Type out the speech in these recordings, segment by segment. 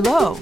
Hello,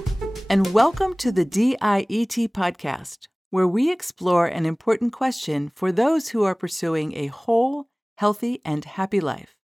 and welcome to the DIET podcast, where we explore an important question for those who are pursuing a whole, healthy, and happy life.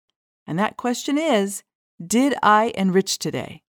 And that question is Did I enrich today?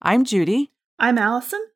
I'm Judy. I'm Allison.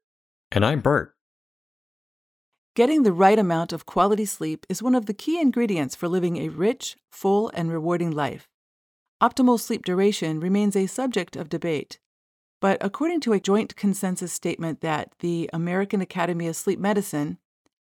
And I'm Bert. Getting the right amount of quality sleep is one of the key ingredients for living a rich, full, and rewarding life. Optimal sleep duration remains a subject of debate. But according to a joint consensus statement that the American Academy of Sleep Medicine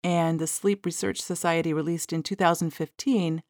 and the Sleep Research Society released in 2015,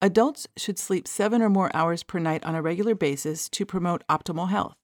adults should sleep seven or more hours per night on a regular basis to promote optimal health.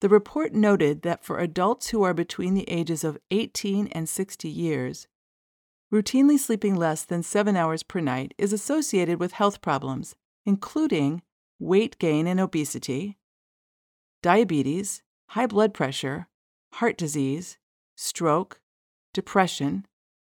The report noted that for adults who are between the ages of 18 and 60 years, routinely sleeping less than seven hours per night is associated with health problems, including weight gain and obesity, diabetes, high blood pressure, heart disease, stroke, depression,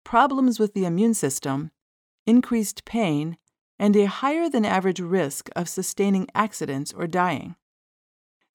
problems with the immune system, increased pain, and a higher than average risk of sustaining accidents or dying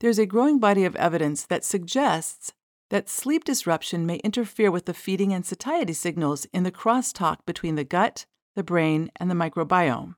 there's a growing body of evidence that suggests that sleep disruption may interfere with the feeding and satiety signals in the crosstalk between the gut, the brain, and the microbiome.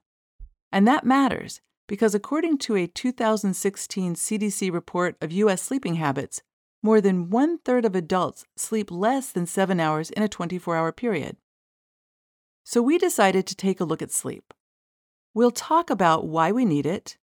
And that matters because, according to a 2016 CDC report of U.S. sleeping habits, more than one third of adults sleep less than seven hours in a 24 hour period. So we decided to take a look at sleep. We'll talk about why we need it,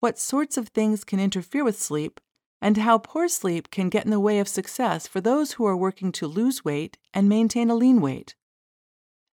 what sorts of things can interfere with sleep, and how poor sleep can get in the way of success for those who are working to lose weight and maintain a lean weight.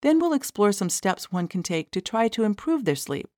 Then we'll explore some steps one can take to try to improve their sleep.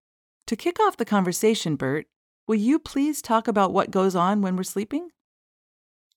To kick off the conversation, Bert, will you please talk about what goes on when we're sleeping?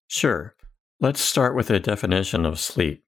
Sure. Let's start with a definition of sleep.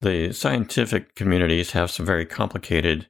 The scientific communities have some very complicated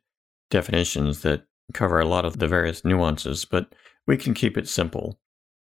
definitions that cover a lot of the various nuances, but we can keep it simple.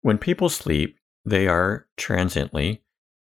When people sleep, they are transiently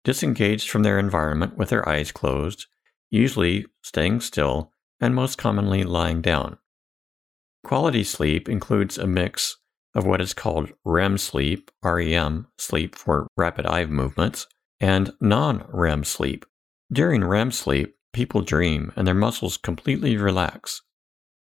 disengaged from their environment with their eyes closed, usually staying still, and most commonly lying down. Quality sleep includes a mix of what is called REM sleep, REM sleep for rapid eye movements, and non REM sleep. During REM sleep, people dream and their muscles completely relax.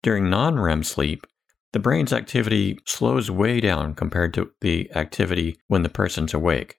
During non REM sleep, the brain's activity slows way down compared to the activity when the person's awake.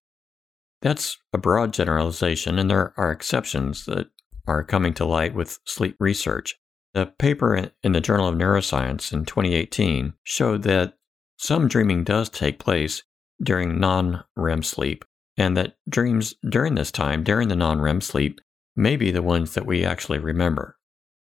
That's a broad generalization, and there are exceptions that are coming to light with sleep research. A paper in the Journal of Neuroscience in 2018 showed that some dreaming does take place during non REM sleep, and that dreams during this time, during the non REM sleep, may be the ones that we actually remember.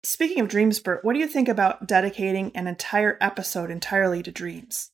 Speaking of dreams, Bert, what do you think about dedicating an entire episode entirely to dreams?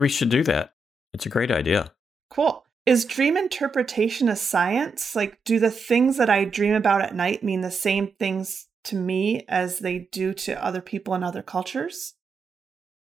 We should do that. It's a great idea. Cool. Is dream interpretation a science? Like, do the things that I dream about at night mean the same things to me as they do to other people in other cultures?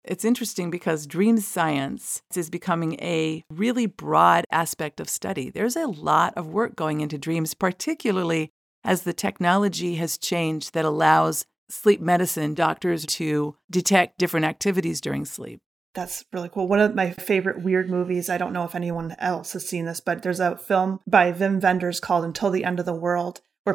It's interesting because dream science is becoming a really broad aspect of study. There's a lot of work going into dreams, particularly as the technology has changed that allows sleep medicine doctors to detect different activities during sleep. That's really cool. One of my favorite weird movies, I don't know if anyone else has seen this, but there's a film by Wim Wenders called Until the End of the World where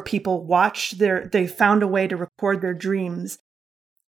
people watch their they found a way to record their dreams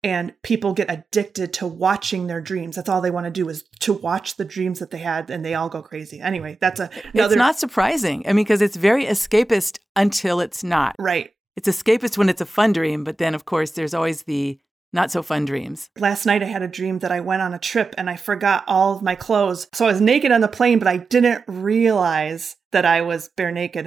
and people get addicted to watching their dreams. That's all they want to do is to watch the dreams that they had, and they all go crazy. Anyway, that's a. Another... It's not surprising. I mean, because it's very escapist until it's not. Right. It's escapist when it's a fun dream, but then of course there's always the not so fun dreams. Last night I had a dream that I went on a trip and I forgot all of my clothes. So I was naked on the plane, but I didn't realize that I was bare naked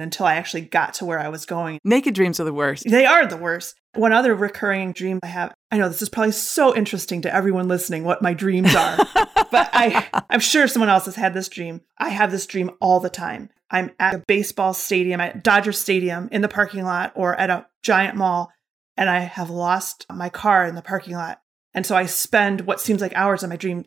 until I actually got to where I was going. Naked dreams are the worst. They are the worst. One other recurring dream I have, I know this is probably so interesting to everyone listening what my dreams are, but I, I'm sure someone else has had this dream. I have this dream all the time. I'm at a baseball stadium, at Dodger Stadium in the parking lot or at a giant mall and I have lost my car in the parking lot. And so I spend what seems like hours in my dream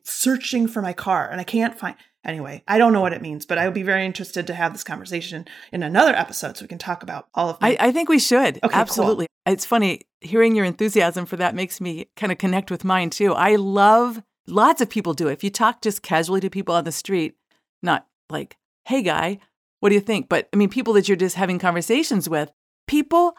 searching for my car and I can't find. Anyway, I don't know what it means, but I would be very interested to have this conversation in another episode so we can talk about all of my- I, I think we should. Okay, Absolutely. Cool. It's funny hearing your enthusiasm for that makes me kind of connect with mine too. I love lots of people do it. If you talk just casually to people on the street, not like, hey guy, what do you think? But I mean, people that you're just having conversations with, people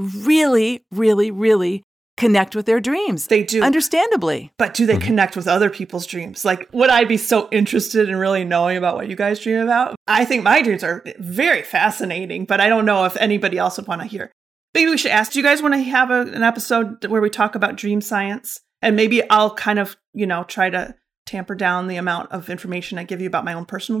really, really, really connect with their dreams. They do. Understandably. But do they Mhm. connect with other people's dreams? Like, would I be so interested in really knowing about what you guys dream about? I think my dreams are very fascinating, but I don't know if anybody else would want to hear. Maybe we should ask do you guys want to have a, an episode where we talk about dream science? And maybe I'll kind of, you know, try to tamper down the amount of information I give you about my own personal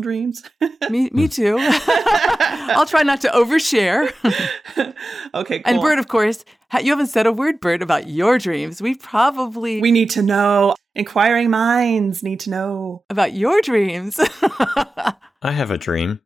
dreams. Me, me too. I'll try not to overshare. okay, cool. And Bert, of course, you haven't said a word, Bert, about your dreams. We probably we need to know. Inquiring minds need to know. about your dreams. I have a dream.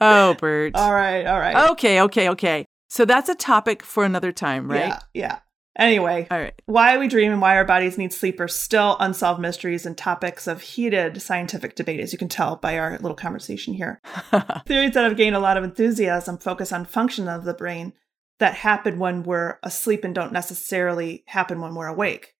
oh, Bert. all right, all right. Okay, okay, okay. So that's a topic for another time, right? Yeah, yeah. Anyway, All right. why we dream and why our bodies need sleep are still unsolved mysteries and topics of heated scientific debate, as you can tell by our little conversation here. Theories that have gained a lot of enthusiasm focus on function of the brain that happen when we're asleep and don't necessarily happen when we're awake.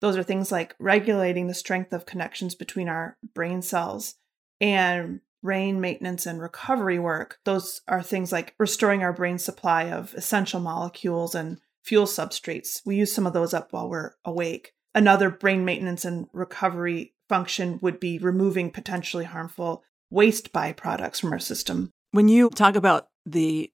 Those are things like regulating the strength of connections between our brain cells and brain maintenance and recovery work. Those are things like restoring our brain supply of essential molecules and fuel substrates. We use some of those up while we're awake. Another brain maintenance and recovery function would be removing potentially harmful waste byproducts from our system. When you talk about the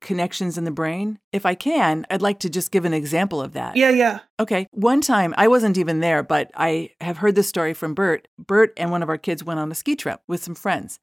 connections in the brain, if I can, I'd like to just give an example of that. Yeah, yeah. Okay. One time, I wasn't even there, but I have heard this story from Bert. Bert and one of our kids went on a ski trip with some friends.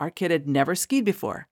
Our kid had never skied before.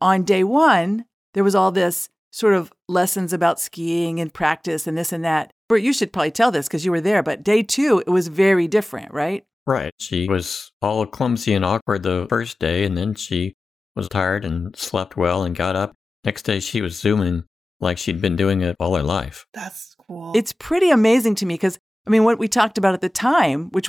On day one, there was all this sort of lessons about skiing and practice and this and that. Bert, you should probably tell this because you were there, but day two, it was very different, right? Right. She was all clumsy and awkward the first day, and then she was tired and slept well and got up. Next day, she was zooming like she'd been doing it all her life. That's cool. It's pretty amazing to me because, I mean, what we talked about at the time, which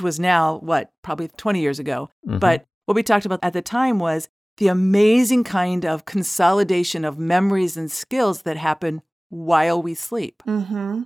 was now, what, probably 20 years ago, Mhm. but what we talked about at the time was the amazing kind of consolidation of memories and skills that happen while we sleep. mm-hmm.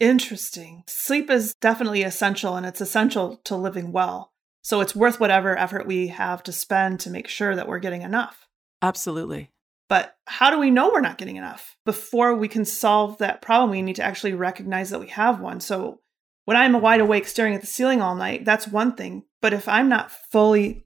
Interesting. Sleep is definitely essential and it's essential to living well. So it's worth whatever effort we have to spend to make sure that we're getting enough. Absolutely. But how do we know we're not getting enough? Before we can solve that problem, we need to actually recognize that we have one. So when I'm wide awake staring at the ceiling all night, that's one thing. But if I'm not fully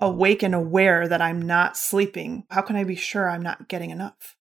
awake and aware that I'm not sleeping, how can I be sure I'm not getting enough?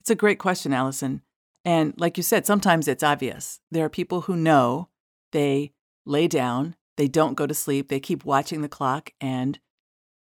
It's a great question, Allison. And like you said, sometimes it's obvious. There are people who know they lay down, they don't go to sleep, they keep watching the clock, and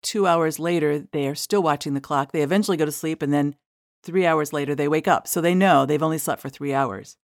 two hours later, they are still watching the clock. They eventually go to sleep, and then three hours later, they wake up. So they know they've only slept for three hours.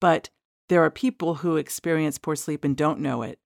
But there are people who experience poor sleep and don't know it.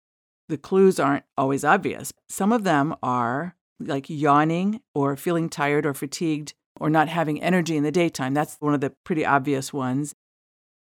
The clues aren't always obvious. Some of them are like yawning or feeling tired or fatigued or not having energy in the daytime. That's one of the pretty obvious ones.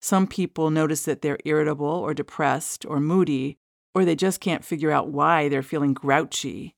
Some people notice that they're irritable or depressed or moody, or they just can't figure out why they're feeling grouchy.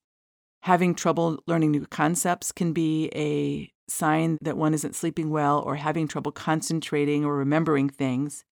Having trouble learning new concepts can be a sign that one isn't sleeping well or having trouble concentrating or remembering things.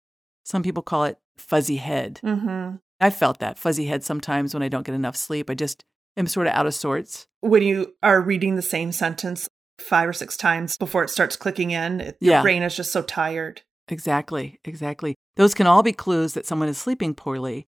Some people call it fuzzy head. Mm-hmm. I've felt that fuzzy head sometimes when I don't get enough sleep. I just am sort of out of sorts. When you are reading the same sentence five or six times before it starts clicking in, it- Yeah. your brain is just so tired. Exactly, exactly. Those can all be clues that someone is sleeping poorly.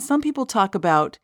Some people talk about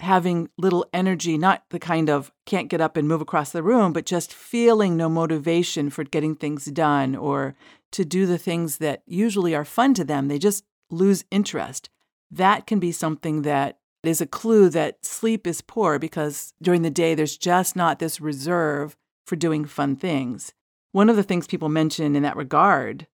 having little energy, not the kind of can't get up and move across the room, but just feeling no motivation for getting things done or to do the things that usually are fun to them. They just lose interest. That can be something that is a clue that sleep is poor because during the day there's just not this reserve for doing fun things. One of the things people mention in that regard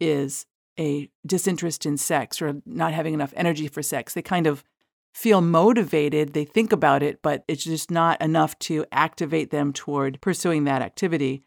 is a disinterest in sex or not having enough energy for sex. They kind of feel motivated, they think about it, but it's just not enough to activate them toward pursuing that activity.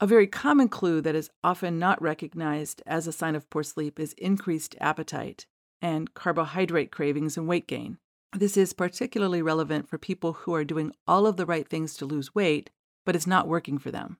A very common clue that is often not recognized as a sign of poor sleep is increased appetite and carbohydrate cravings and weight gain. This is particularly relevant for people who are doing all of the right things to lose weight, but it's not working for them.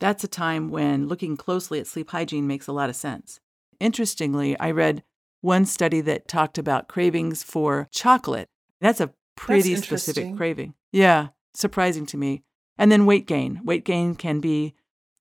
That's a time when looking closely at sleep hygiene makes a lot of sense. Interestingly, I read one study that talked about cravings for chocolate. That's a pretty specific craving. Yeah, surprising to me. And then weight gain. Weight gain can be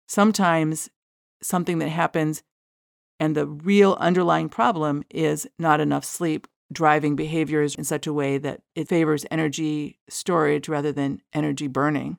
sometimes something that happens, and the real underlying problem is not enough sleep driving behaviors in such a way that it favors energy storage rather than energy burning.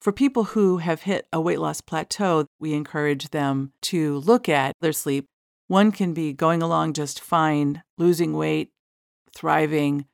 For people who have hit a weight loss plateau, we encourage them to look at their sleep. One can be going along just fine, losing weight, thriving,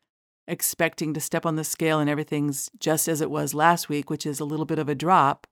expecting to step on the scale and everything's just as it was last week, which is a little bit of a drop,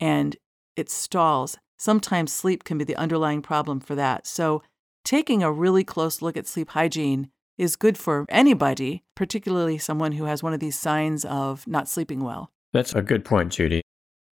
and it stalls. Sometimes sleep can be the underlying problem for that. So, taking a really close look at sleep hygiene is good for anybody, particularly someone who has one of these signs of not sleeping well. That's a good point, Judy.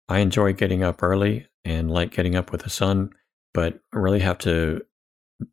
I enjoy getting up early and like getting up with the sun, but really have to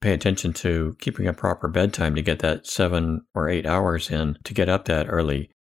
pay attention to keeping a proper bedtime to get that seven or eight hours in to get up that early.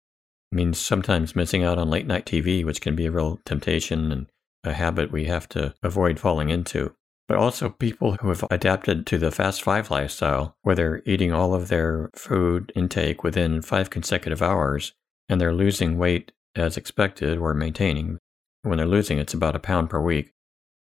I mean, sometimes missing out on late night TV, which can be a real temptation and a habit we have to avoid falling into but also people who have adapted to the fast five lifestyle, where they're eating all of their food intake within five consecutive hours and they're losing weight as expected or maintaining. When they're losing, it's about a pound per week.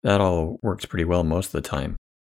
That all works pretty well most of the time.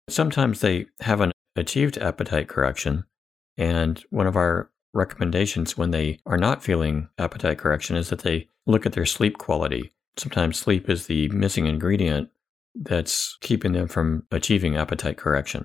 Sometimes they haven't achieved appetite correction, and one of our recommendations when they are not feeling appetite correction is that they look at their sleep quality. Sometimes sleep is the missing ingredient that's keeping them from achieving appetite correction.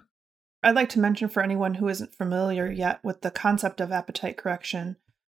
I'd like to mention for anyone who isn't familiar yet with the concept of appetite correction,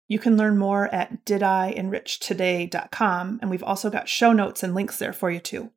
you can learn more at didienrichtoday.com, and we've also got show notes and links there for you too.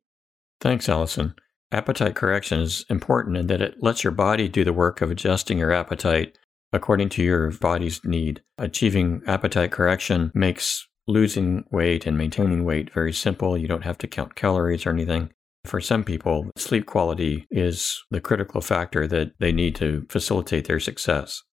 Thanks, Allison. Appetite correction is important in that it lets your body do the work of adjusting your appetite according to your body's need. Achieving appetite correction makes losing weight and maintaining weight very simple. You don't have to count calories or anything. For some people, sleep quality is the critical factor that they need to facilitate their success.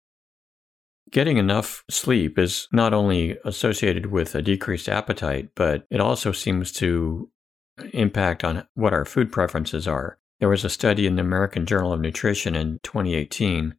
Getting enough sleep is not only associated with a decreased appetite, but it also seems to impact on what our food preferences are. There was a study in the American Journal of Nutrition in 2018.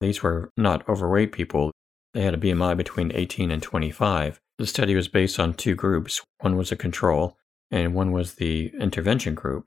These were not overweight people. They had a BMI between 18 and 25. The study was based on two groups. One was a control, and one was the intervention group.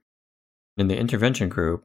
In the intervention group,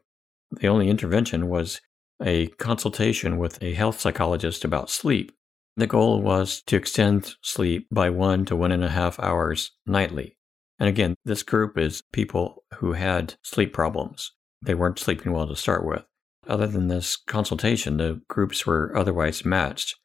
the only intervention was a consultation with a health psychologist about sleep. The goal was to extend sleep by one to one and a half hours nightly. And again, this group is people who had sleep problems. They weren't sleeping well to start with. Other than this consultation, the groups were otherwise matched.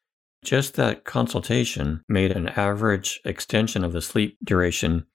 Just that consultation made an average extension of the sleep duration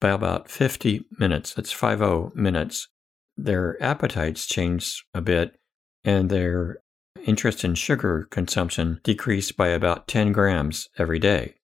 by about 50 minutes. That's 50 minutes. Their appetites changed a bit and their interest in sugar consumption decreased by about 10 grams every day.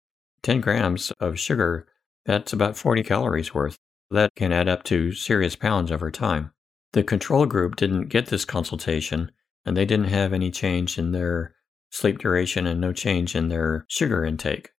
10 grams of sugar, that's about 40 calories worth. That can add up to serious pounds over time. The control group didn't get this consultation and they didn't have any change in their sleep duration and no change in their sugar intake.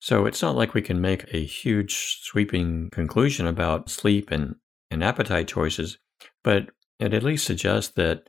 So it's not like we can make a huge sweeping conclusion about sleep and, and appetite choices, but it at least suggests that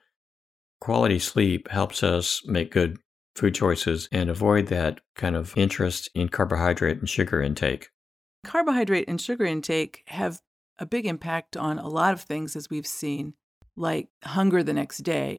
quality sleep helps us make good food choices and avoid that kind of interest in carbohydrate and sugar intake. Carbohydrate and sugar intake have a big impact on a lot of things, as we've seen, like hunger the next day.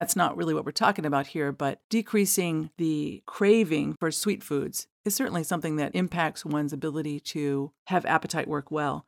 That's not really what we're talking about here, but decreasing the craving for sweet foods is certainly something that impacts one's ability to have appetite work well.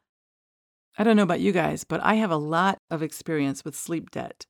I don't know about you guys, but I have a lot of experience with sleep debt.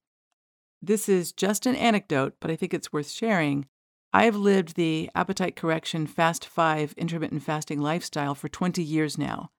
This is just an anecdote, but I think it's worth sharing. I've lived the appetite correction fast five intermittent fasting lifestyle for 20 years now.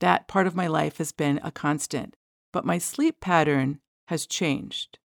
That part of my life has been a constant, but my sleep pattern has changed.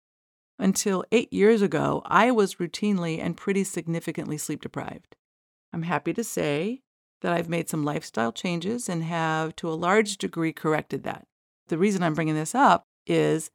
Until eight years ago, I was routinely and pretty significantly sleep deprived. I'm happy to say that I've made some lifestyle changes and have, to a large degree, corrected that. The reason I'm bringing this up is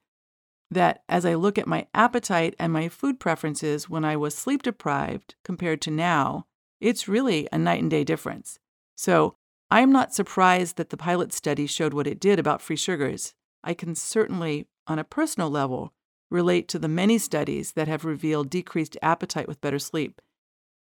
that as I look at my appetite and my food preferences when I was sleep deprived compared to now, it's really a night and day difference. So I'm not surprised that the pilot study showed what it did about free sugars. I can certainly, on a personal level, relate to the many studies that have revealed decreased appetite with better sleep.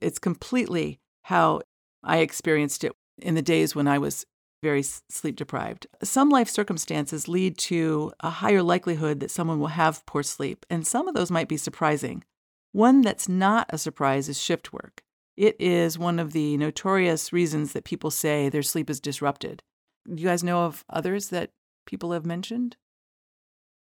It's completely how I experienced it in the days when I was very sleep deprived. Some life circumstances lead to a higher likelihood that someone will have poor sleep, and some of those might be surprising. One that's not a surprise is shift work. It is one of the notorious reasons that people say their sleep is disrupted. Do you guys know of others that people have mentioned?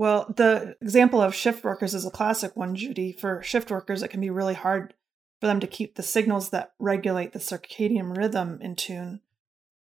Well, the example of shift workers is a classic one, Judy. For shift workers, it can be really hard for them to keep the signals that regulate the circadian rhythm in tune.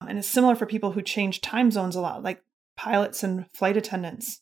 And it's similar for people who change time zones a lot, like pilots and flight attendants.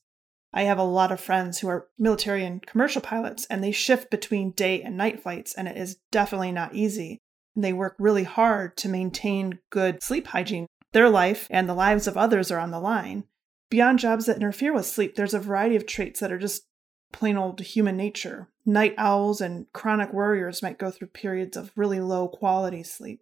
I have a lot of friends who are military and commercial pilots, and they shift between day and night flights, and it is definitely not easy. And they work really hard to maintain good sleep hygiene. Their life and the lives of others are on the line. Beyond jobs that interfere with sleep, there's a variety of traits that are just plain old human nature. Night owls and chronic worriers might go through periods of really low quality sleep.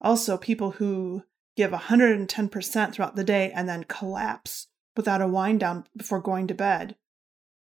Also, people who give 110% throughout the day and then collapse without a wind down before going to bed,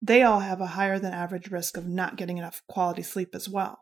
they all have a higher than average risk of not getting enough quality sleep as well.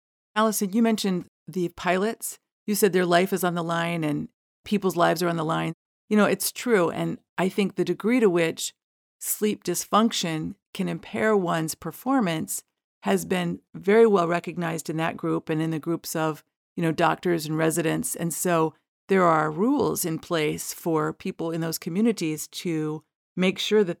Allison, you mentioned the pilots. You said their life is on the line and people's lives are on the line. You know, it's true. And I think the degree to which sleep dysfunction can impair one's performance has been very well recognized in that group and in the groups of, you know, doctors and residents. And so there are rules in place for people in those communities to make sure that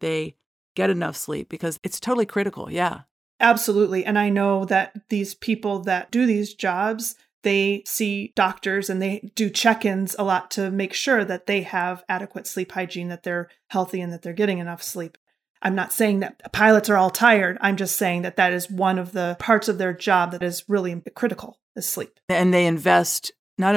they get enough sleep because it's totally critical. Yeah. Absolutely. And I know that these people that do these jobs, they see doctors and they do check ins a lot to make sure that they have adequate sleep hygiene, that they're healthy, and that they're getting enough sleep. I'm not saying that pilots are all tired. I'm just saying that that is one of the parts of their job that is really critical is sleep. And they invest not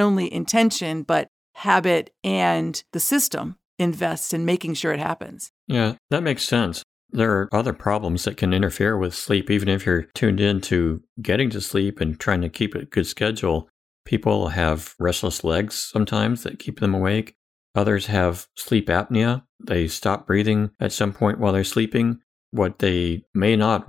only intention, but habit and the system invests in making sure it happens. Yeah, that makes sense. There are other problems that can interfere with sleep, even if you're tuned in to getting to sleep and trying to keep a good schedule. People have restless legs sometimes that keep them awake. Others have sleep apnea. They stop breathing at some point while they're sleeping. What they may not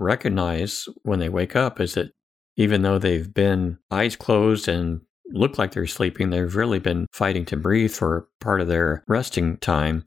recognize when they wake up is that even though they've been eyes closed and look like they're sleeping, they've really been fighting to breathe for part of their resting time.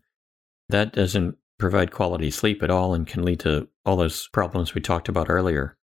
That doesn't provide quality sleep at all and can lead to all those problems we talked about earlier.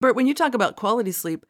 Bert, when you talk about quality sleep,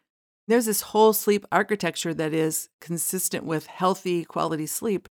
there's this whole sleep architecture that is consistent with healthy quality sleep.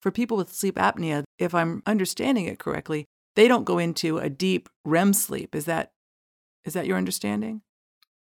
For people with sleep apnea, if I'm understanding it correctly, they don't go into a deep REM sleep. Is that is that your understanding?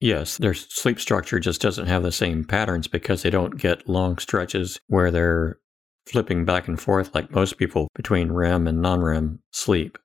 Yes, their sleep structure just doesn't have the same patterns because they don't get long stretches where they're flipping back and forth like most people between REM and non REM sleep.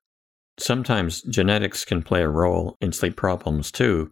Sometimes genetics can play a role in sleep problems too.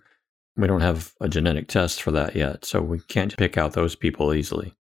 We don't have a genetic test for that yet, so we can't pick out those people easily.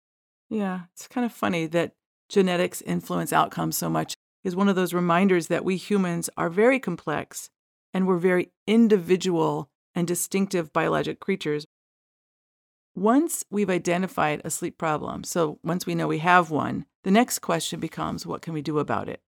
Yeah, it's kind of funny that genetics influence outcomes so much is one of those reminders that we humans are very complex and we're very individual and distinctive biologic creatures. Once we've identified a sleep problem, so once we know we have one, the next question becomes what can we do about it?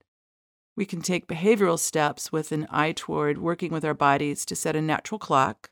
We can take behavioral steps with an eye toward working with our bodies to set a natural clock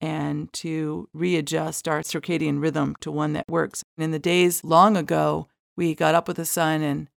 and to readjust our circadian rhythm to one that works. In the days long ago, we got up with the sun and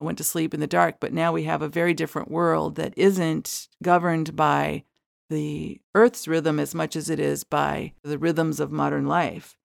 went to sleep in the dark, but now we have a very different world that isn't governed by the Earth's rhythm as much as it is by the rhythms of modern life.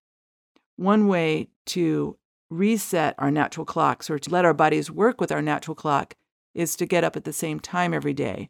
One way to reset our natural clocks or to let our bodies work with our natural clock is to get up at the same time every day,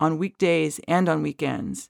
on weekdays and on weekends.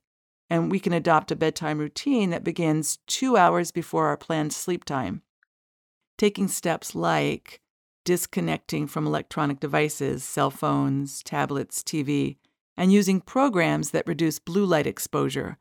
And we can adopt a bedtime routine that begins two hours before our planned sleep time. Taking steps like disconnecting from electronic devices, cell phones, tablets, TV, and using programs that reduce blue light exposure.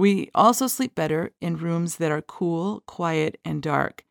We also sleep better in rooms that are cool, quiet, and dark.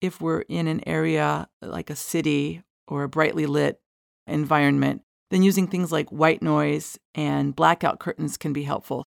If we're in an area like a city or a brightly lit environment, then using things like white noise and blackout curtains can be helpful.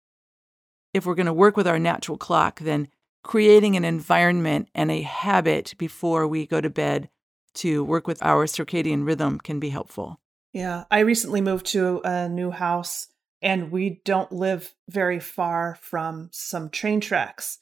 If we're going to work with our natural clock, then creating an environment and a habit before we go to bed to work with our circadian rhythm can be helpful. Yeah, I recently moved to a new house and we don't live very far from some train tracks.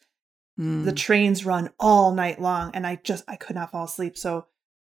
Mm. The trains run all night long and I just I could not fall asleep. So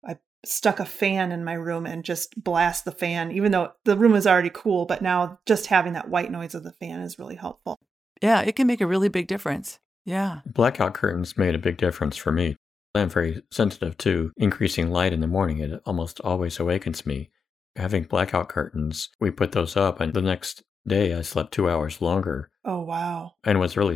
I stuck a fan in my room and just blast the fan, even though the room is already cool. But now just having that white noise of the fan is really helpful. Yeah, it can make a really big difference. Yeah. Blackout curtains made a big difference for me. I'm very sensitive to increasing light in the morning. It almost always awakens me. Having blackout curtains, we put those up, and the next day I slept two hours longer Oh, wow. and was really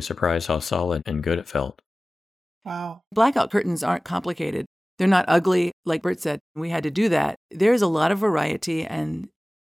surprised how solid and good it felt. Wow. Blackout curtains aren't complicated. They're not ugly. Like Bert said, we had to do that. There's a lot of variety, and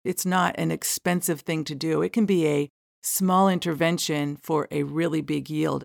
it's not an expensive thing to do. It can be a small intervention for a really big yield.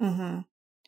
hmm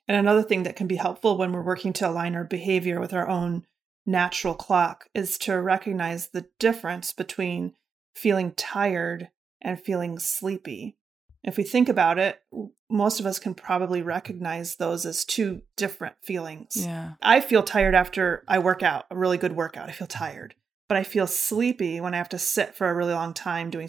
And another thing that can be helpful when we're working to align our behavior with our own natural clock is to recognize the difference between feeling tired and feeling sleepy. If we think about it, most of us can probably recognize those as two different feelings. Yeah. I feel tired after I work out, a really good workout. I feel tired. But I feel sleepy when I have to sit for a really long time doing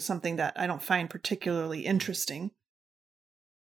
something that I don't find particularly interesting.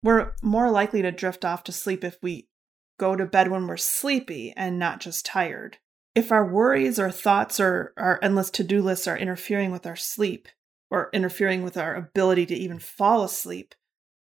We're more likely to drift off to sleep if we go to bed when we're sleepy and not just tired. If our worries or thoughts or our endless to do lists are interfering with our sleep or interfering with our ability to even fall asleep,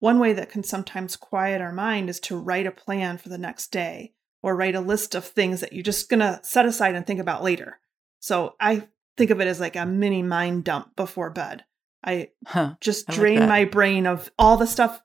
one way that can sometimes quiet our mind is to write a plan for the next day or write a list of things that you're just going to set aside and think about later. So I think of it as like a mini mind dump before bed. I Huh. just I like drain that. my brain of all the stuff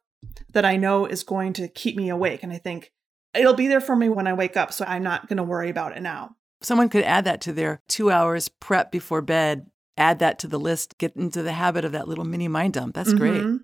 that I know is going to keep me awake. And I think it'll be there for me when I wake up. So I'm not going to worry about it now. Someone could add that to their two hours prep before bed, add that to the list, get into the habit of that little mini mind dump. That's great. Mhm.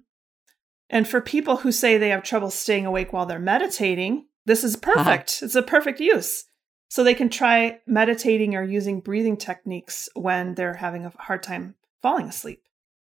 And for people who say they have trouble staying awake while they're meditating, this is perfect. It's a perfect use. So they can try meditating or using breathing techniques when they're having a hard time falling asleep.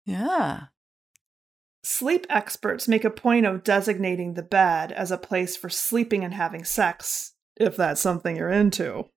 Yeah. Sleep experts make a point of designating the bed as a place for sleeping and having sex, if that's something you're into.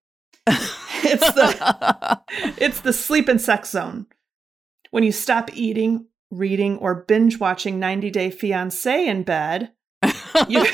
It's the it's the sleep and sex zone. When you stop eating, reading, or binge watching 90 Day Fiancé in bed, you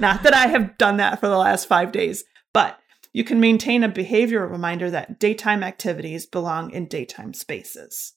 not that I have done that for the last five days, but you can maintain a behavioral reminder that daytime activities belong in daytime spaces.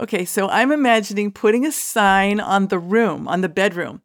okay, so I'm imagining putting a sign on the room, on the bedroom.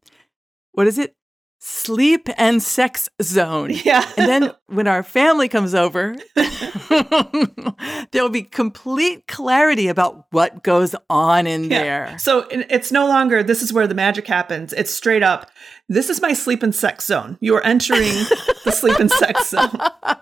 What is it? Sleep and sex zone. Yeah. And then when our family comes over, there'll be complete clarity about what goes on in Yeah. there. So it's no longer this is where the magic happens. It's straight up. This is my sleep and sex zone. You are entering the sleep and sex zone.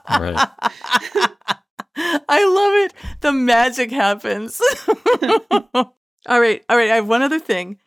Right. I love it. The magic happens. all right. All right. I have one other thing.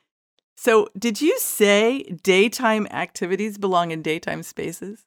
So, did you say daytime activities belong in daytime spaces?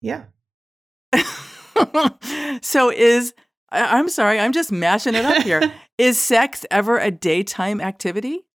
Yeah. so, is I- I'm sorry, I'm just mashing it up here. is sex ever a daytime activity?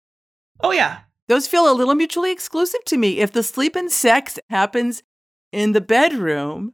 Oh yeah. Those feel a little mutually exclusive to me. If the sleep and sex happens in the bedroom,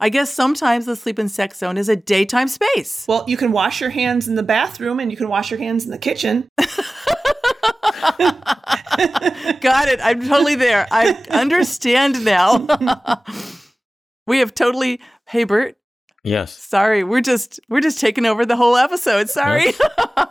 I guess sometimes the sleep and sex zone is a daytime space. Well, you can wash your hands in the bathroom and you can wash your hands in the kitchen. Got it. I'm totally there. I understand now. we have totally Hey Bert, Yes. sorry. We're just we're just taking over the whole episode. Sorry.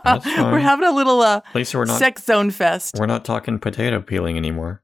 that's fine. we're having a little uh At least we're not sex zone fest. we're not talking potato peeling anymore.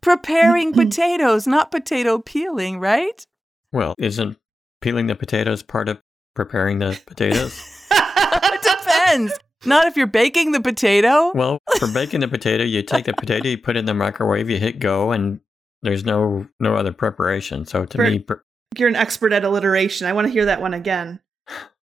Preparing potatoes, not potato peeling, right? Well, isn't peeling the potatoes part of preparing the potatoes? it depends. Not if you're baking the potato. well, for baking the potato, you take the potato, you put it in the microwave, you hit go, and there's no no other preparation. So to me, pr- You're an expert at alliteration. I want to hear that one again.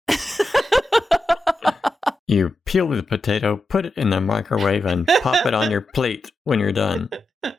you peel the potato, put it in the microwave, and pop it on your plate when you're done.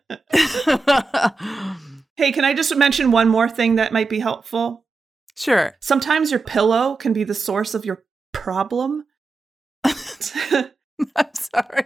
Hey, can I just mention one more thing that might be helpful? sure. Sometimes your pillow can be the source of your problem. I'm sorry.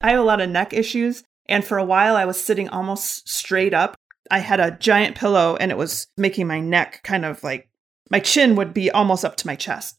I have a lot of neck issues, and for a while I was sitting almost straight up. I had a giant pillow and it was making my neck kind of like my chin would be almost up to my chest.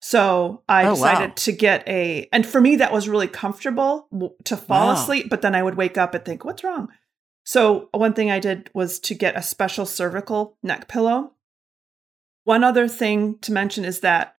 So I Oh, decided wow. to get a, and for me that was really comfortable to fall Wow. asleep, but then I would wake up and think, what's wrong? So one thing I did was to get a special cervical neck pillow. One other thing to mention is that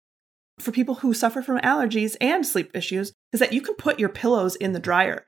for people who suffer from allergies and sleep issues, is that you can put your pillows in the dryer.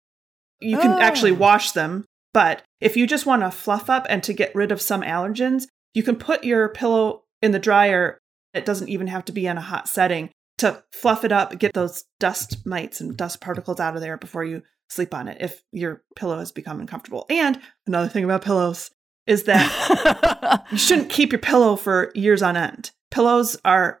You can Oh. actually wash them, but if you just want to fluff up and to get rid of some allergens, you can put your pillow in the dryer. It doesn't even have to be in a hot setting to fluff it up, get those dust mites and dust particles out of there before you sleep on it if your pillow has become uncomfortable. And another thing about pillows is that you shouldn't keep your pillow for years on end. Pillows are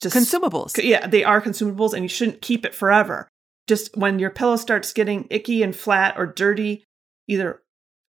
just Consumables. yeah, they are consumables and you shouldn't keep it forever. Just when your pillow starts getting icky and flat or dirty, either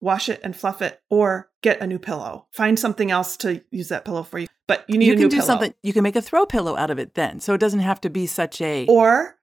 wash it and fluff it or get a new pillow. Find something else to use that pillow for you. But you need you can do pillow. something. You can make a throw pillow out of it then, so it doesn't have to be such a. Or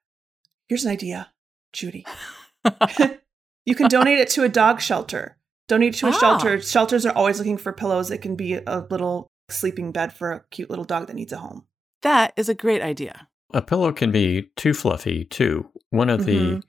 here's an idea, Judy. you can donate it to a dog shelter. Donate it to a Ah. shelter. Shelters are always looking for pillows. It can be a little sleeping bed for a cute little dog that needs a home. That is a great idea. A pillow can be too fluffy, too. One of the Mhm.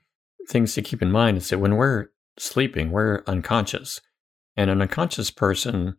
things to keep in mind is that when we're sleeping, we're unconscious. And an unconscious person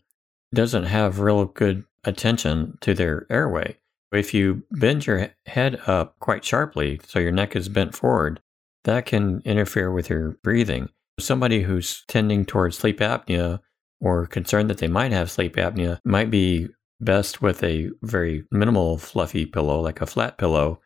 doesn't have real good attention to their airway. If you bend your head up quite sharply, so your neck is bent forward, that can interfere with your breathing. Somebody who's tending towards sleep apnea or concerned that they might have sleep apnea might be best with a very minimal fluffy pillow, like a flat pillow,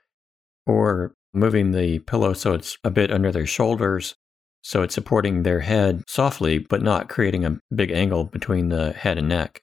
or moving the pillow so it's a bit under their shoulders, so it's supporting their head softly, but not creating a big angle between the head and neck.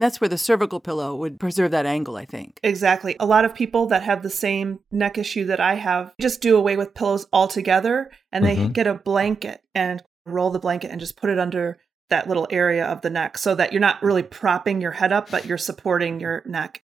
That's where the cervical pillow would preserve that angle, I think. Exactly. A lot of people that have the same neck issue that I have just do away with pillows altogether and they Mhm. get a blanket and roll the blanket and just put it under that little area of the neck so that you're not really propping your head up, but you're supporting your neck.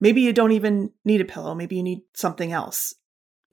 Maybe you don't even need a pillow. Maybe you need something else.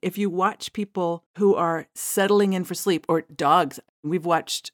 If you watch people who are settling in for sleep, or dogs, we've watched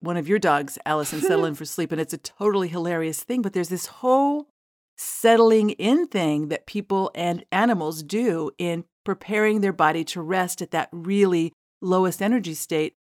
one of your dogs, Allison, settle in for sleep, and it's a totally hilarious thing. But there's this whole settling in thing that people and animals do in preparing their body to rest at that really lowest energy state.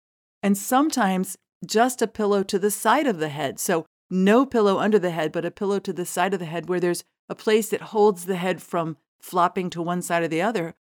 And sometimes just a pillow to the side of the head. So no pillow under the head, but a pillow to the side of the head where there's a place that holds the head from flopping to one side or the other.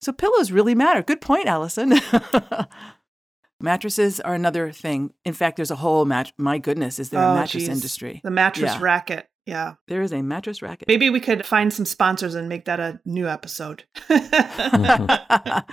So pillows really matter. Good point, Allison. Mattresses are another thing. In fact, there's a whole mat. My goodness, is there a Oh, mattress geez. industry? The mattress Yeah. racket. Yeah. There is a mattress racket. Maybe we could find some sponsors and make that a new episode. now,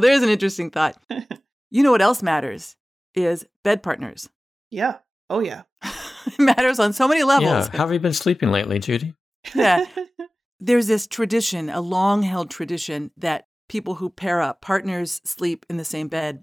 there's an interesting thought. You know what else matters is bed partners. yeah. Oh, yeah. it matters on so many levels. Yeah. How have you been sleeping lately, Judy? Yeah. There's this tradition, a long held tradition, that people who pair up, partners sleep in the same bed.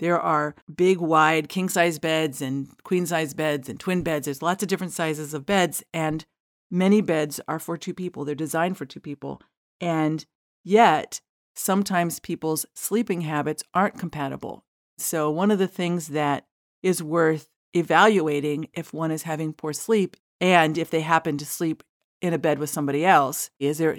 There are big, wide king size beds and queen size beds and twin beds. There's lots of different sizes of beds, and many beds are for two people. They're designed for two people. And yet, sometimes people's sleeping habits aren't compatible. So, one of the things that is worth evaluating if one is having poor sleep and if they happen to sleep in a bed with somebody else is there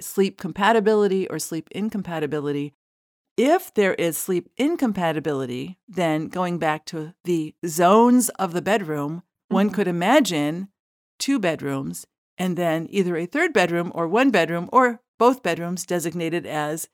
sleep compatibility or sleep incompatibility? If there is sleep incompatibility, then going back to the zones of the bedroom, one Mhm. could imagine two bedrooms and then either a third bedroom or one bedroom or both bedrooms designated as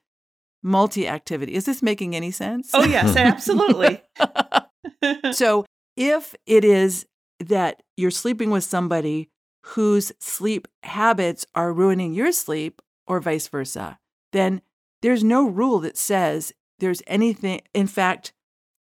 multi activity. Is this making any sense? oh, yes, absolutely. so if it is that you're sleeping with somebody whose sleep habits are ruining your sleep or vice versa, then there's no rule that says there's anything. In fact,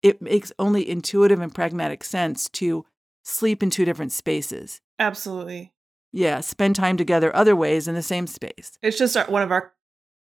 it makes only intuitive and pragmatic sense to sleep in two different spaces. absolutely. Yeah, spend time together other ways in the same space. It's just our, one of our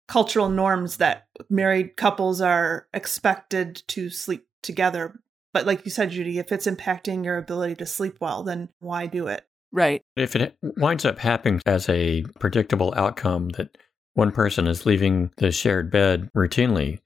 cultural norms that married couples are expected to sleep together. But like you said, Judy, if it's impacting your ability to sleep well, then why do it? Right. If it winds up happening as a predictable outcome that one person is leaving the shared bed routinely,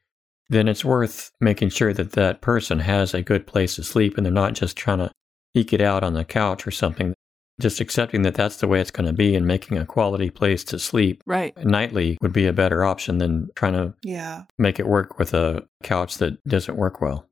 then it's worth making sure that that person has a good place to sleep and they're not just trying to eke it out on the couch or something. Just accepting that that's the way it's going to be and making a quality place to sleep Right. nightly would be a better option than trying to Yeah. make it work with a couch that doesn't work well.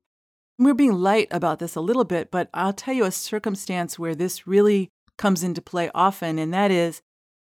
We're being light about this a little bit, but I'll tell you a circumstance where this really comes into play often, and that is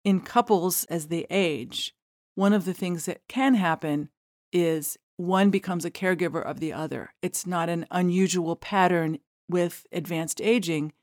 in couples as they age, one of the things that can happen is one becomes a caregiver of the other. It's not an unusual pattern with advanced aging.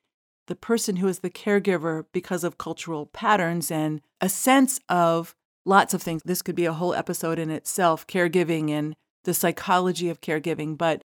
The person who is the caregiver, because of cultural patterns and a sense of lots of things, this could be a whole episode in itself caregiving and the psychology of caregiving, but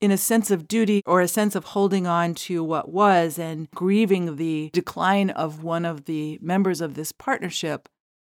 in a sense of duty or a sense of holding on to what was and grieving the decline of one of the members of this partnership,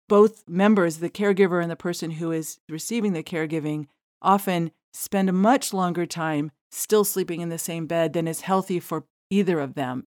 both members, the caregiver and the person who is receiving the caregiving, often spend a much longer time still sleeping in the same bed than is healthy for either of them.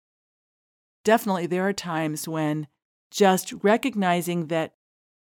Definitely, there are times when just recognizing that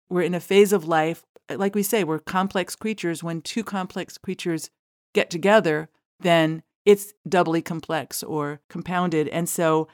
we're in a phase of life, uh, like we say, we're complex creatures. When two complex creatures get together, then it's doubly complex or compounded. And so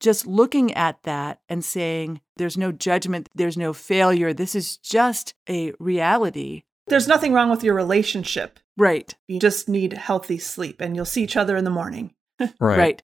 just looking at that and saying, there's no judgment, there's no failure, this is just a reality. There's nothing wrong with your relationship. Right. You just need healthy sleep and you'll see each other in the morning. Right. Right.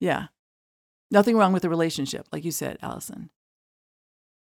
Yeah. Nothing wrong with the relationship, like you said, Allison.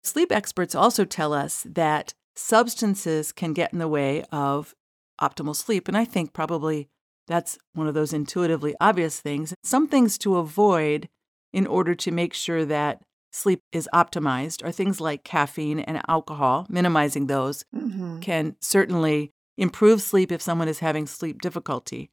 Sleep experts also tell us that substances can get in the way of optimal sleep. And I think probably that's one of those intuitively obvious things. Some things to avoid in order to make sure that sleep is optimized are things like caffeine and alcohol. Minimizing those Mm-hmm. can certainly improve sleep if someone is having sleep difficulty.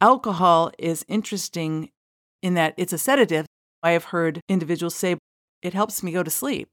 Alcohol is interesting in that it's a sedative. I have heard individuals say, it helps me go to sleep.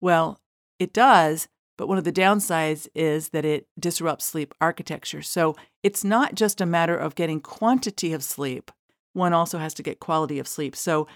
Well, it does, but one of the downsides is that it disrupts sleep architecture. So it's not just a matter of getting quantity of sleep, one also has to get quality of sleep. So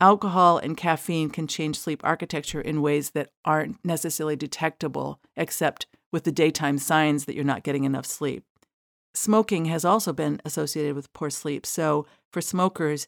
alcohol and caffeine can change sleep architecture in ways that aren't necessarily detectable, except with the daytime signs that you're not getting enough sleep. Smoking has also been associated with poor sleep. So for smokers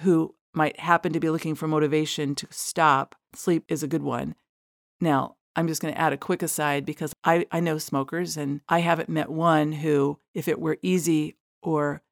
who might happen to be looking for motivation to stop, sleep is a good one. Now, I'm just going to add a quick aside because I, I know smokers and I haven't met one who, if it were easy or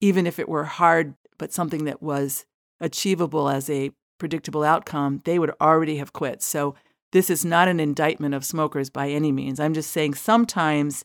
even if it were hard, but something that was achievable as a predictable outcome, they would already have quit. So this is not an indictment of smokers by any means. I'm just saying sometimes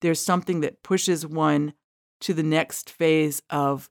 there's something that pushes one to the next phase of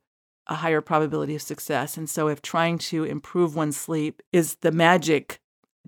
a higher probability of success. And so if trying to improve one's sleep is the magic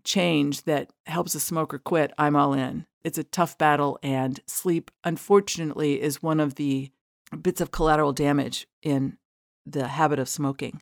change that helps a smoker quit, I'm all in. It's a tough battle, and sleep, unfortunately, is one of the bits of collateral damage in the habit of smoking.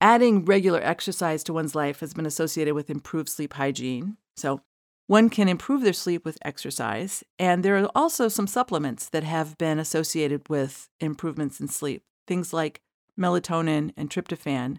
Adding regular exercise to one's life has been associated with improved sleep hygiene. So, one can improve their sleep with exercise, and there are also some supplements that have been associated with improvements in sleep, things like melatonin and tryptophan.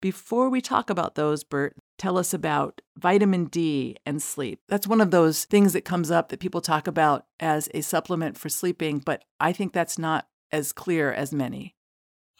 Before we talk about those, Bert, tell us about vitamin D and sleep. That's one of those things that comes up that people talk about as a supplement for sleeping, but I think that's not as clear as many.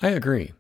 I agree.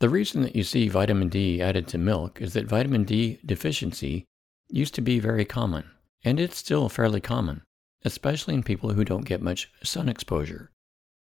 The reason that you see vitamin D added to milk is that vitamin D deficiency used to be very common, and it's still fairly common, especially in people who don't get much sun exposure.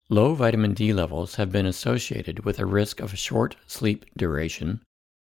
Low vitamin D levels have been associated with a risk of short sleep duration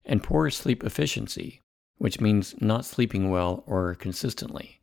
and poor sleep efficiency, which means not sleeping well or consistently,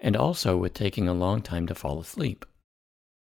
and also with taking a long time to fall asleep.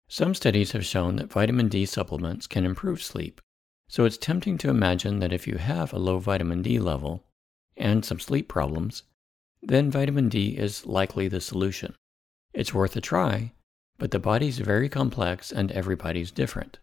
Some studies have shown that vitamin D supplements can improve sleep, so it's tempting to imagine that if you have a low vitamin D level and some sleep problems, then vitamin D is likely the solution. It's worth a try, but the body's very complex and everybody's different.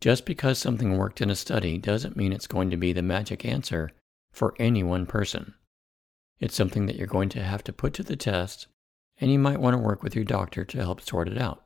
Just because something worked in a study doesn't mean it's going to be the magic answer for any one person. It's something that you're going to have to put to the test, and you might want to work with your doctor to help sort it out.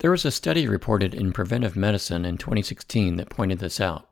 There was a study reported in Preventive Medicine in 2016 that pointed this out.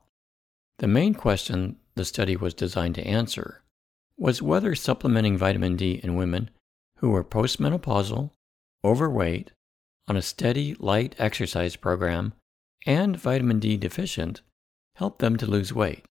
The main question the study was designed to answer was whether supplementing vitamin D in women who were postmenopausal, overweight, on a steady, light exercise program, and vitamin D deficient helped them to lose weight.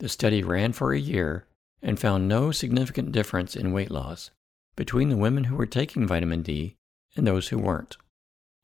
The study ran for a year and found no significant difference in weight loss between the women who were taking vitamin D and those who weren't.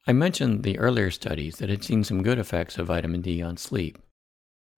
I mentioned the earlier studies that had seen some good effects of vitamin D on sleep.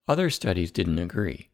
Other studies didn't agree.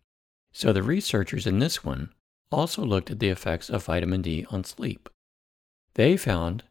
So the researchers in this one also looked at the effects of vitamin D on sleep. They found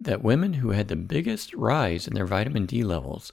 that women who had the biggest rise in their vitamin D levels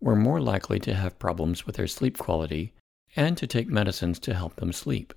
were more likely to have problems with their sleep quality and to take medicines to help them sleep.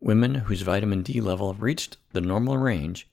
Women whose vitamin D level reached the normal range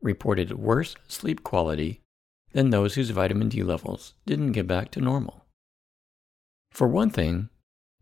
reported worse sleep quality than those whose vitamin D levels didn't get back to normal. For one thing,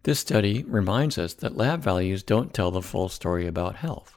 this study reminds us that lab values don't tell the full story about health.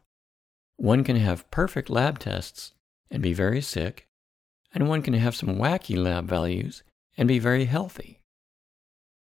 One can have perfect lab tests and be very sick, and one can have some wacky lab values and be very healthy.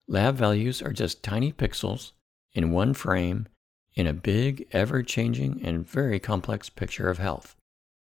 Lab values are just tiny pixels in one frame in a big, ever changing, and very complex picture of health.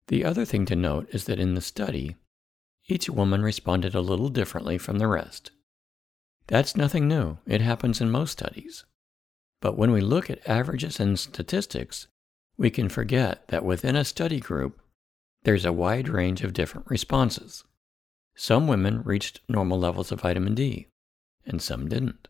The other thing to note is that in the study, each woman responded a little differently from the rest. That's nothing new, it happens in most studies. But when we look at averages and statistics, we can forget that within a study group, there's a wide range of different responses. Some women reached normal levels of vitamin D, and some didn't.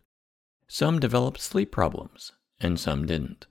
Some developed sleep problems, and some didn't.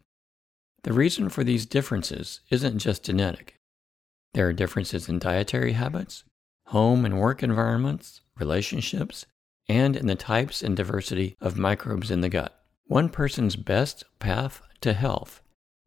The reason for these differences isn't just genetic. There are differences in dietary habits, home and work environments, relationships, and in the types and diversity of microbes in the gut. One person's best path to health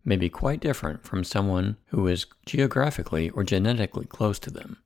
may be quite different from someone who is geographically or genetically close to them.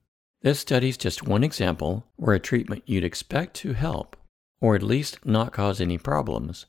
This study is just one example where a treatment you'd expect to help, or at least not cause any problems,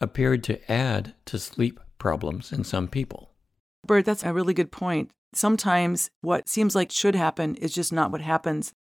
appeared to add to sleep problems in some people. Bert, that's a really good point. Sometimes what seems like should happen is just not what happens.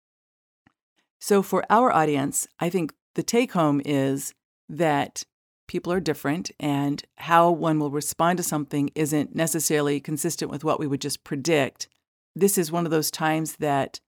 So, for our audience, I think the take home is that people are different and how one will respond to something isn't necessarily consistent with what we would just predict. This is one of those times that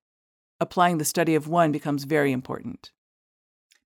applying the study of one becomes very important.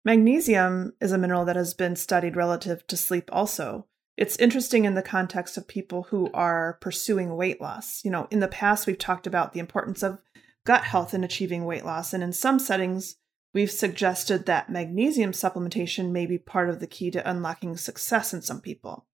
Magnesium is a mineral that has been studied relative to sleep also. It's interesting in the context of people who are pursuing weight loss. You know, in the past, we've talked about the importance of gut health in achieving weight loss. And in some settings, we've suggested that magnesium supplementation may be part of the key to unlocking success in some people.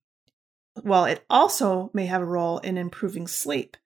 While it also may have a role in improving sleep.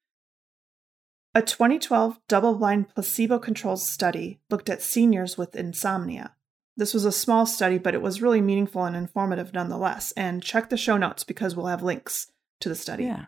A 2012 double blind placebo controlled study looked at seniors with insomnia. This was a small study, but it was really meaningful and informative nonetheless. And check the show notes because we'll have links to the study. Yeah.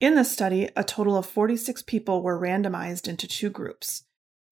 In the study, a total of 46 people were randomized into two groups.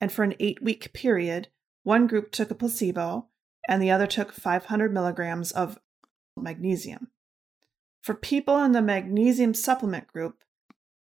And for an eight week period, one group took a placebo and the other took 500 milligrams of magnesium. For people in the magnesium supplement group,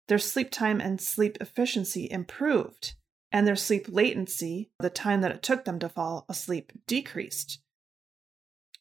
their sleep time and sleep efficiency improved and their sleep latency, the time that it took them to fall asleep, decreased.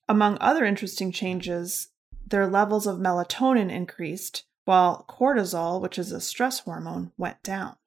Among other interesting changes, their levels of melatonin increased, while cortisol, which is a stress hormone, went down.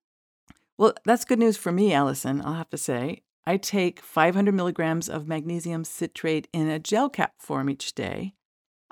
Well, that's good news for me, Allison, I'll have to say. I take 500 milligrams of magnesium citrate in a gel cap form each day.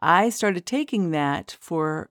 I started taking that for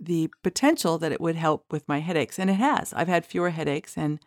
the potential that it would help with my headaches, and it has. I've had fewer headaches and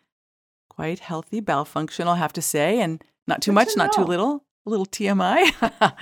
quite healthy bowel function, I'll have to say, and not too Good much, to not too little, a little TMI.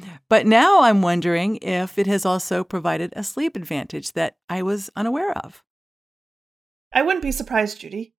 but now I'm wondering if it has also provided a sleep advantage that I was unaware of. I wouldn't be surprised, Judy.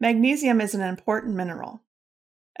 Magnesium is an important mineral.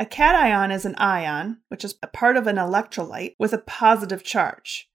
A cation is an ion, which is a part of an electrolyte with a positive charge.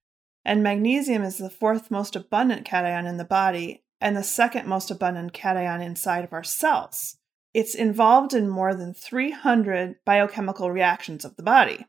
And magnesium is the fourth most abundant cation in the body and the second most abundant cation inside of our cells. It's involved in more than 300 biochemical reactions of the body.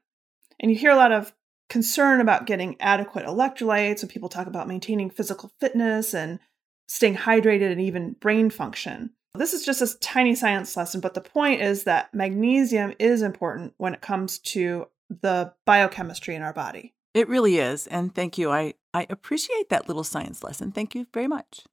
And you hear a lot of concern about getting adequate electrolytes when people talk about maintaining physical fitness and staying hydrated and even brain function. This is just a tiny science lesson, but the point is that magnesium is important when it comes to the biochemistry in our body. It really is. And thank you. I, I appreciate that little science lesson. Thank you very much.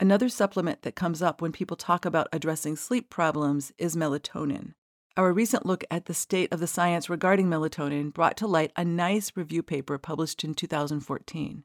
Another supplement that comes up when people talk about addressing sleep problems is melatonin. Our recent look at the state of the science regarding melatonin brought to light a nice review paper published in 2014.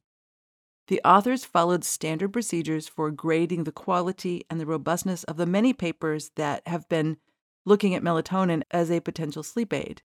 The authors followed standard procedures for grading the quality and the robustness of the many papers that have been looking at melatonin as a potential sleep aid.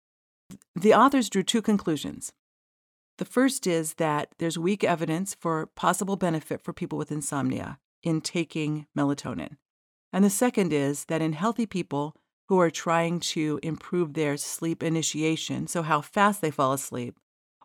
The authors drew two conclusions. The first is that there's weak evidence for possible benefit for people with insomnia in taking melatonin. And the second is that in healthy people who are trying to improve their sleep initiation, so how fast they fall asleep,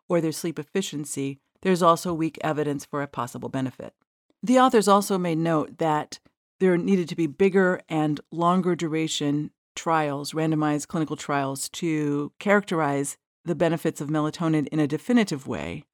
or their sleep efficiency, there's also weak evidence for a possible benefit. The authors also made note that there needed to be bigger and longer duration trials, randomized clinical trials, to characterize the benefits of melatonin in a definitive way.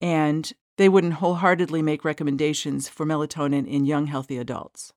And they wouldn't wholeheartedly make recommendations for melatonin in young, healthy adults.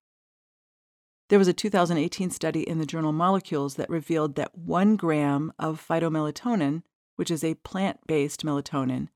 There was a 2018 study in the journal Molecules that revealed that one gram of phytomelatonin, which is a plant based melatonin,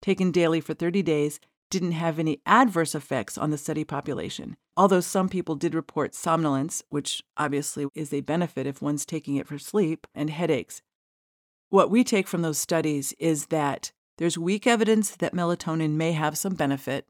taken daily for 30 days, didn't have any adverse effects on the study population, although some people did report somnolence, which obviously is a benefit if one's taking it for sleep, and headaches. What we take from those studies is that there's weak evidence that melatonin may have some benefit,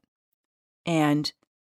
and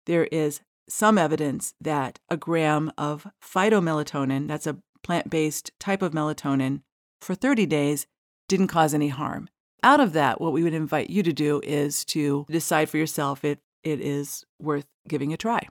there is some evidence that a gram of phytomelatonin, that's a plant based type of melatonin, for 30 days didn't cause any harm. Out of that, what we would invite you to do is to decide for yourself if it is worth giving a try.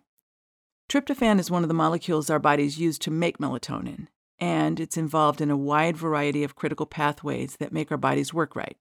Tryptophan is one of the molecules our bodies use to make melatonin, and it's involved in a wide variety of critical pathways that make our bodies work right.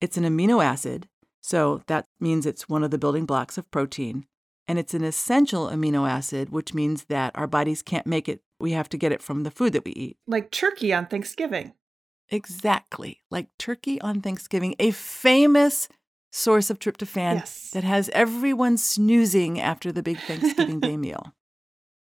It's an amino acid, so that means it's one of the building blocks of protein, and it's an essential amino acid, which means that our bodies can't make it. We have to get it from the food that we eat. Like turkey on Thanksgiving. Exactly. Like turkey on Thanksgiving, a famous source of tryptophan Yes. that has everyone snoozing after the big Thanksgiving Day meal.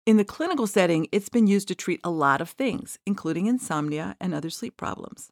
In the clinical setting, it's been used to treat a lot of things, including insomnia and other sleep problems.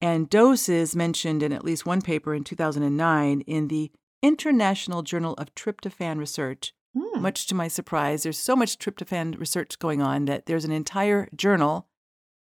And doses mentioned in at least one paper in 2009 in the International Journal of Tryptophan Research. Hmm. Much to my surprise, there's so much tryptophan research going on that there's an entire journal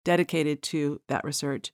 dedicated to that research.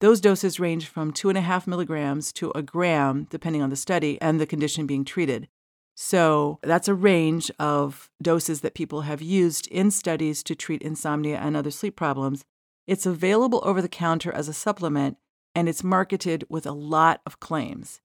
Those doses range from two and a half milligrams to a gram, depending on the study and the condition being treated. So that's a range of doses that people have used in studies to treat insomnia and other sleep problems. It's available over the counter as a supplement, and it's marketed with a lot of claims.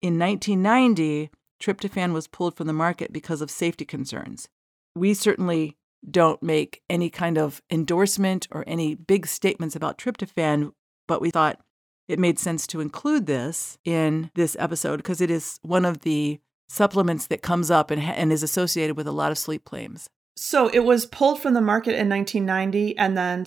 In 1990, tryptophan was pulled from the market because of safety concerns. We certainly don't make any kind of endorsement or any big statements about tryptophan, but we thought it made sense to include this in this episode because it is one of the supplements that comes up and, and is associated with a lot of sleep claims. So it was pulled from the market in 1990 and then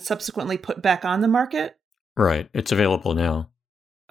subsequently put back on the market. Right. It's available now.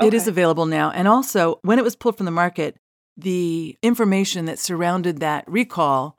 It is available now. And also, when it was pulled from the market, the information that surrounded that recall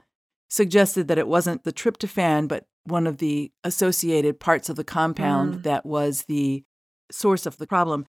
suggested that it wasn't the tryptophan, but one of the associated parts of the compound Mm. that was the source of the problem.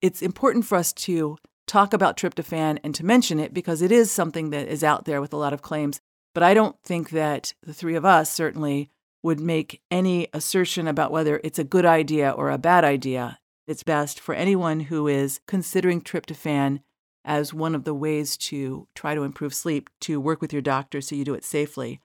It's important for us to talk about tryptophan and to mention it because it is something that is out there with a lot of claims. But I don't think that the three of us certainly would make any assertion about whether it's a good idea or a bad idea. It's best for anyone who is considering tryptophan as one of the ways to try to improve sleep to work with your doctor so you do it safely.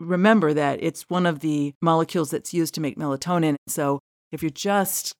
Remember that it's one of the molecules that's used to make melatonin. So if you're just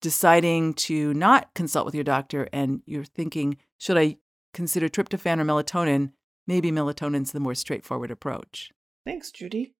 deciding to not consult with your doctor and you're thinking, should I consider tryptophan or melatonin? Maybe melatonin's the more straightforward approach. Thanks, Judy.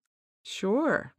Sure.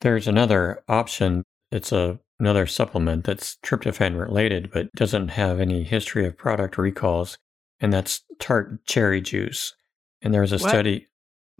There's another option. It's a another supplement that's tryptophan related but doesn't have any history of product recalls, and that's tart cherry juice. And there was a What? study.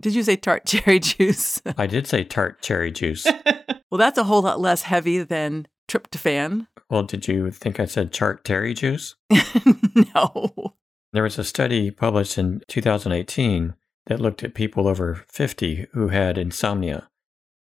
Did you say tart cherry juice? I did say tart cherry juice. well, that's a whole lot less heavy than tryptophan. well, did you think I said tart cherry juice? no. There was a study published in 2018 that looked at people over 50 who had insomnia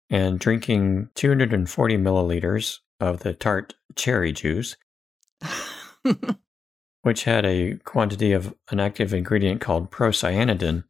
and drinking 240 milliliters of the tart cherry juice, which had a quantity of an active ingredient called procyanidin.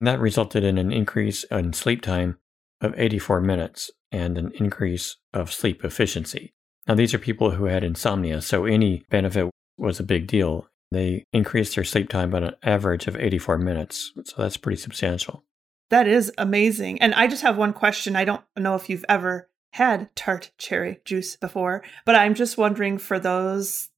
That resulted in an increase in sleep time of 84 minutes and an increase of sleep efficiency. Now, these are people who had insomnia, so any benefit was a big deal. They increased their sleep time by an average of 84 minutes, so that's pretty substantial. That is amazing. And I just have one question. I don't know if you've ever had tart cherry juice before, but I'm just wondering for those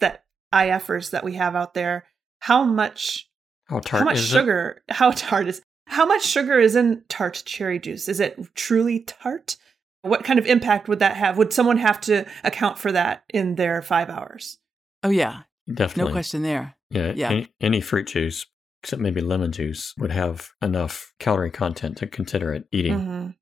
that IFers that we have out there, how much How tart how much is sugar, how tart is how much sugar is in tart cherry juice? Is it truly tart? What kind of impact would that have? Would someone have to account for that in their five hours? Oh, yeah. Definitely. No question there. Yeah. Yeah. Any, any fruit juice, except maybe lemon juice, would have enough calorie content to consider it eating. Mhm.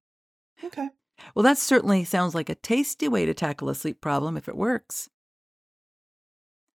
Okay. Well, that certainly sounds like a tasty way to tackle a sleep problem if it works.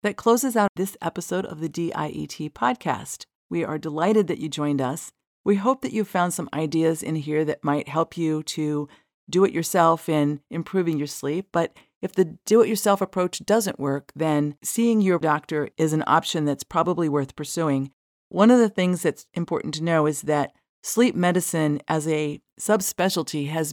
That closes out this episode of the DIET podcast. We are delighted that you joined us. We hope that you found some ideas in here that might help you to do it yourself in improving your sleep. But if the do it yourself approach doesn't work, then seeing your doctor is an option that's probably worth pursuing. One of the things that's important to know is that sleep medicine as a subspecialty has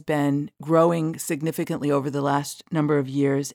been growing significantly over the last number of years.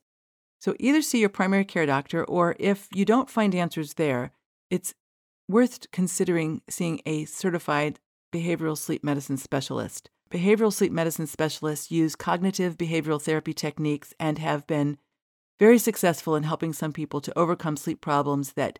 So either see your primary care doctor, or if you don't find answers there, it's worth considering seeing a certified behavioral sleep medicine specialist. Behavioral sleep medicine specialists use cognitive behavioral therapy techniques and have been very successful in helping some people to overcome sleep problems that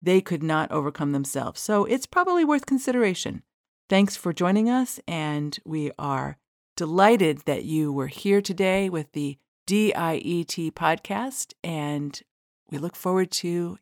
they could not overcome themselves. So it's probably worth consideration. Thanks for joining us, and we are delighted that you were here today with the DIET podcast, and we look forward to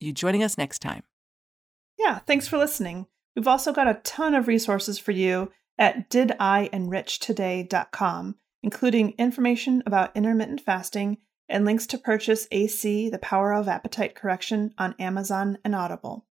you joining us next time. Yeah, thanks for listening. We've also got a ton of resources for you at didenrichtoday.com, including information about intermittent fasting and links to purchase AC, The Power of Appetite Correction on Amazon and Audible.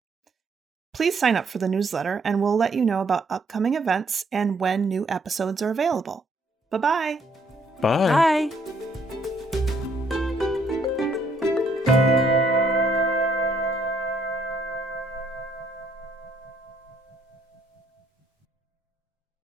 Please sign up for the newsletter and we'll let you know about upcoming events and when new episodes are available. Bye-bye. Bye. Bye.